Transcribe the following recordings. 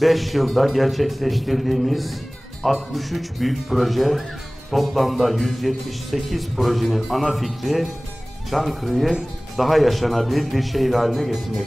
5 yılda gerçekleştirdiğimiz 63 büyük proje toplamda 178 projenin ana fikri Çankırı'yı daha yaşanabilir bir şehir haline getirmek.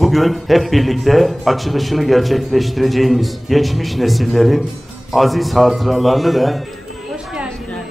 Bugün hep birlikte açılışını gerçekleştireceğimiz geçmiş nesillerin aziz hatıralarını ve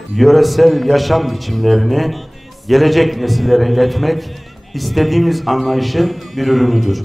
yöresel yaşam biçimlerini gelecek nesillere iletmek istediğimiz anlayışın bir ürünüdür.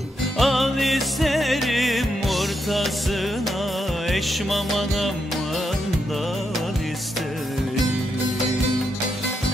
Anamdan al isterim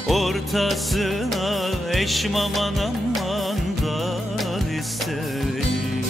Ortasına eşmam anamdan al isterim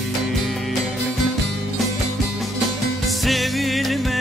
Sevilmedik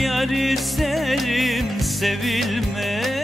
yar isterim Sevilmedik